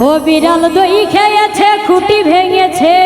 ও বিড়াল দই খেয়েছে, খুঁটি ভেঙেছে।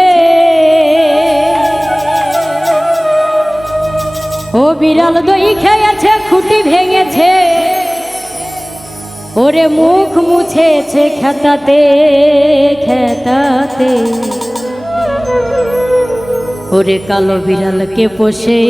ও বিড়াল দই খেয়েছে, খুঁটি ভেঙেছে। ওরে মুখ মুছেছে খেতাতে খেতাতে। ওরে কালো বিড়ালকে পোষে।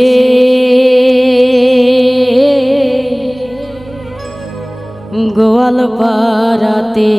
গোয়াল পাড়াতে।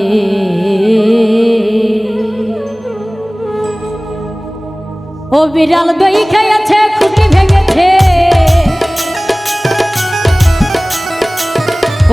ও বিড়াল দই খেয়েছে খুঁটি ভেঙেছে।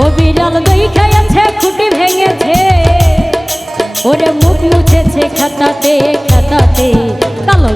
ও বিড়াল দই খেয়েছে খুঁটি ভেঙেছে। ওরে মুখ মুছেছে খাতাতে খাতাতে, কালো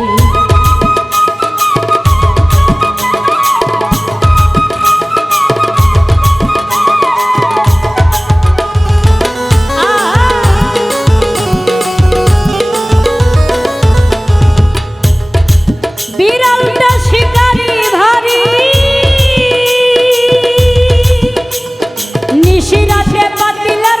নিশিরাতে পাতিলার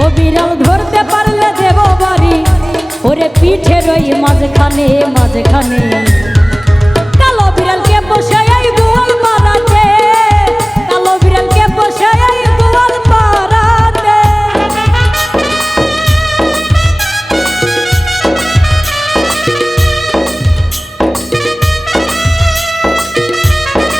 ও বিড়াল ধরতে পারলে দেব বাড়ি। ওরে পিঠে রই মাঝখানে মাঝখানে।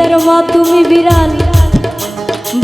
বিড়ালের মা, তুমি বিড়াল।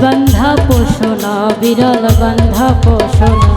বন্ধা পোষণা বিড়াল বন্ধা পোষণা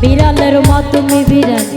বিড়ালের মা, তুমি বিড়াল।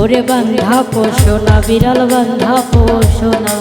ওরে বান্ধা পোষণা বিড়াল বান্ধা পোষণা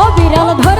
ও বিড়াল ধরতে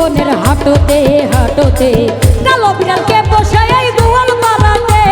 বৃন্দাবনের হাটতে হাটতে। কালো বিড়ালকে বসে এই গোয়াল পাড়াতে।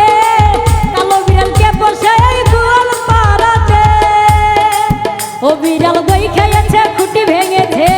কালো বিড়ালকে বসে এই গোয়াল পাড়াতে। ও বিড়াল দই খেয়েছে, খুঁটি ভেঙেছে।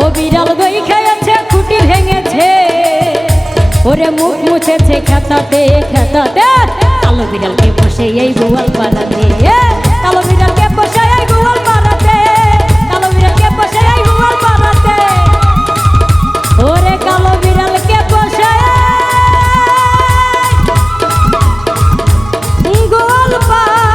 ও বিড়াল দই খেয়েছে, খুঁটি ভেঙেছে। ওরে মুখ মুছেছে খেতাতে খেতাতে। কালো বিড়ালকে বসে এই কালো বিড়ালকে